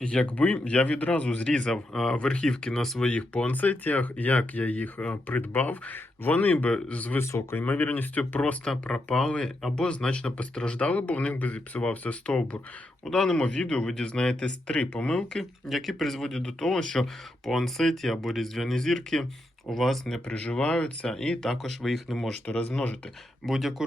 Якби я відразу зрізав верхівки на своїх пуансетіях, як я їх придбав, вони би з високою ймовірністю просто пропали або значно постраждали, бо в них би зіпсувався стовбур. У даному відео ви дізнаєтесь три помилки, які призводять до того, що пуансеті або різдвяні зірки у вас не приживаються, і також ви їх не можете розмножити. Будь-яку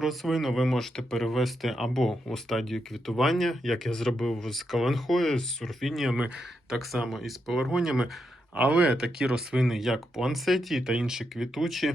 рослину ви можете перевести або у стадію квітування, як я зробив з каланхою, з сурфініями, так само і з пеларгоніями. Але такі рослини, як пуансеті та інші квітучі,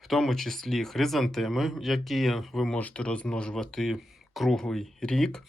в тому числі хризантеми, які ви можете розмножувати круглий рік,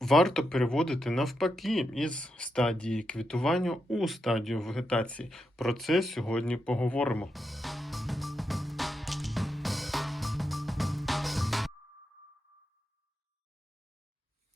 варто переводити навпаки із стадії квітування у стадію вегетації. Про це сьогодні поговоримо.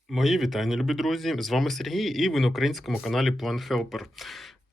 Мої вітання, любі друзі! З вами Сергій і ви на українському каналі Plant Helper.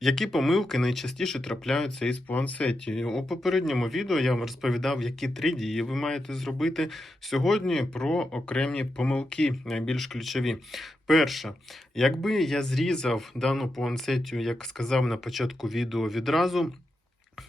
Які помилки найчастіше трапляються із плансетією? У попередньому відео я вам розповідав, які три дії ви маєте зробити. Сьогодні про окремі помилки, найбільш ключові. Перше, якби я зрізав дану плансетію, як сказав на початку відео відразу,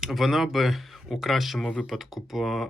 вона би у кращому випадку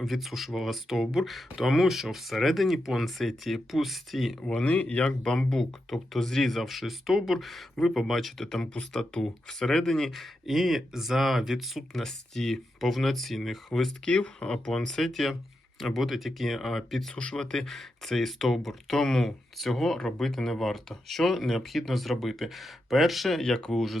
відсушувала стовбур, тому що всередині плансеті пусті, вони як бамбук. Тобто, зрізавши стовбур, ви побачите там пустоту всередині, і за відсутності повноцінних листків а, плансетія буде тільки підсушувати цей стовбур. Тому цього робити не варто. Що необхідно зробити? Перше, як ви вже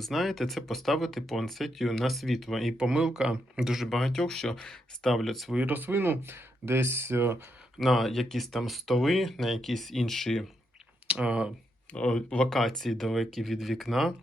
знаєте, це поставити пуансетію на світло. І помилка дуже багатьох, що ставлять свою рослину десь е, на якісь там столи, на якісь інші е, е, локації далекі від вікна.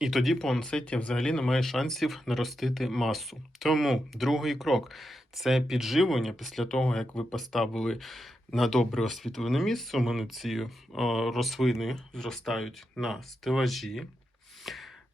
І тоді пуансетія взагалі не має шансів наростити масу. Тому другий крок це підживлення після того, як ви поставили на добре освітлене місце. У мене ці рослини зростають на стелажі.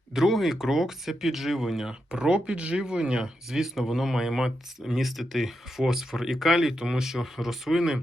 Другий крок це підживлення. Про підживлення, звісно, воно має містити фосфор і калій, тому що рослини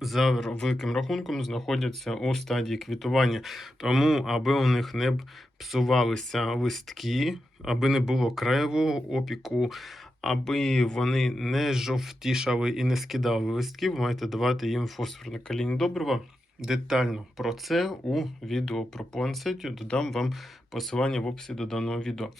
за великим рахунком знаходяться у стадії квітування. Тому, аби у них не псувалися листки, аби не було краєвого опіку, аби вони не жовтішали і не скидали листків, маєте давати їм фосфорне калійні добрива. Детально про це у відео про плансетію додам вам посилання в описі до даного відео.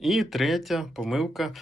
І третя помилка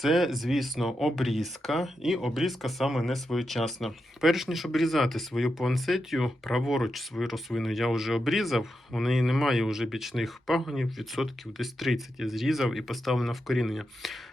це, звісно, обрізка, і обрізка саме не своєчасна. Перш ніж обрізати свою плансетію, праворуч свою рослину я вже обрізав, у неї немає вже бічних пагонів, відсотків десь 30 я зрізав і поставив на вкорінення.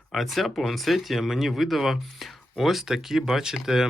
А ця плансетія мені видала ось такі, бачите,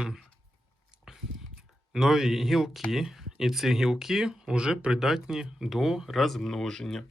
нові гілки. І ці гілки вже придатні до розмноження.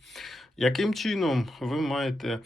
Яким чином ви маєте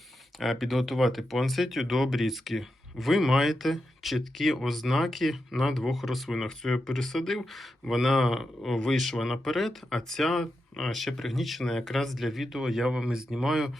підготувати плансетію до обрізки? Ви маєте чіткі ознаки на двох рослинах. Цю я пересадив, вона е, вийшла наперед, а ця е, ще пригнічена якраз для відео я вам і знімаю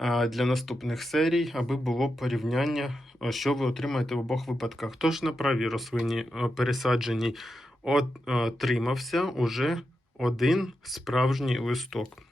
е, для наступних серій, аби було порівняння, е, що ви отримаєте в обох випадках. Тож на правій рослині е, пересадженій е, отримався уже один справжній листок.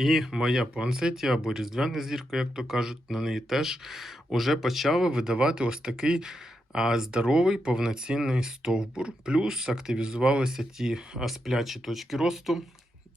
І моя пуансетія або різдвяна зірка, як то кажуть, на неї теж уже почала видавати ось такий а, здоровий повноцінний стовбур. Плюс активізувалися ті сплячі точки росту,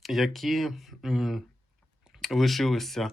які м, лишилися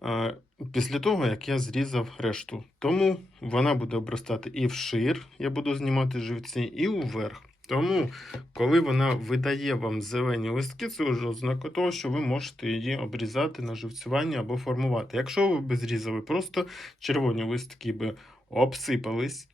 а, після того, як я зрізав решту. Тому вона буде обростати і вшир, я буду знімати живці, і уверх. Тому, коли вона видає вам зелені листки, це вже ознака того, що ви можете її обрізати на живцювання або формувати. Якщо ви б зрізали просто червоні листки би обсипались,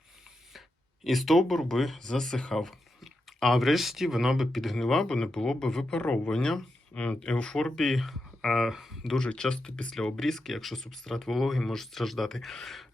і стовбур би засихав. А врешті вона би підгнила, бо не було б випаровування. Еуфорбії дуже часто після обрізки, якщо субстрат вологий, може страждати.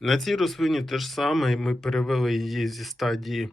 На цій рослині те ж саме, ми перевели її зі стадії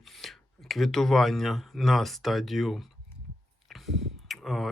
квітування на стадію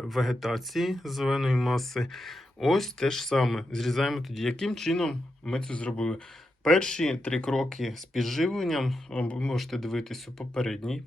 вегетації зеленої маси. Ось те ж саме. Зрізаємо тоді. Яким чином ми це зробили? Перші три кроки з підживленням ви можете дивитися у попередній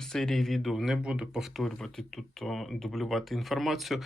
серії відео. Не буду повторювати тут, дублювати інформацію.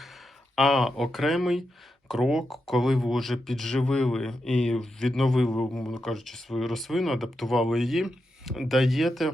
А окремий крок, коли ви вже підживили і відновили, умовно кажучи, свою рослину, адаптували її, даєте,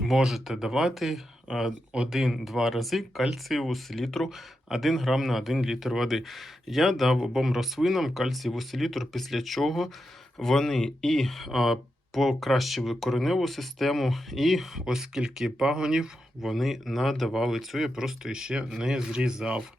можете давати е, один-два рази кальцієву селітру 1 грам на 1 літр води. Я дав обом рослинам кальцієву селітру, після чого вони і покращили кореневу систему, і оскільки пагонів вони надавали цю, я просто ще не зрізав.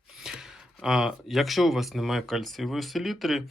А якщо у вас немає кальцієвої селітри,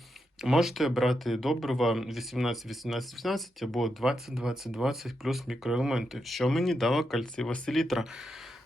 можете брати добрива 18-18-18 або 20-20-20 плюс мікроелементи, що мені дала кальцієва селітра.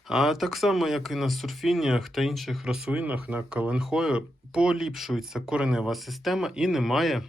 А так само, як і на сурфініях та інших рослинах на каленхою, поліпшується коренева система і немає,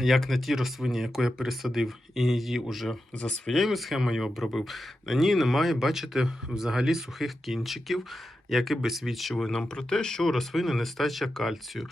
як на тій рослині, яку я пересадив і її уже за своєю схемою обробив, на ній немає, бачите, взагалі сухих кінчиків, які би свідчили нам про те, що у рослини нестача кальцію.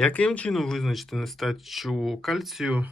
Яким чином визначити нестачу кальцію?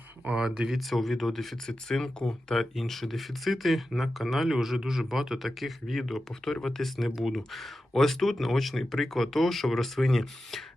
Дивіться у відео дефіцит цинку та інші дефіцити. На каналі вже дуже багато таких відео. Повторюватись не буду. Ось тут наочний приклад того, що в рослині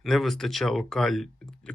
не вистачало каль...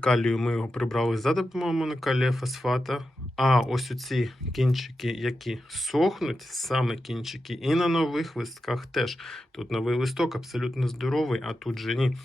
калію, ми його прибрали за допомогою монокалія фосфата. А ось оці кінчики, які сохнуть, саме кінчики, і на нових листках теж. Тут новий листок абсолютно здоровий, а тут же ні.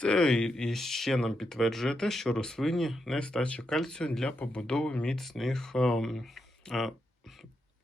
Це і ще нам підтверджує те, що рослині нестача кальцію для побудови міцних ем, е,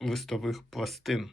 листових пластин.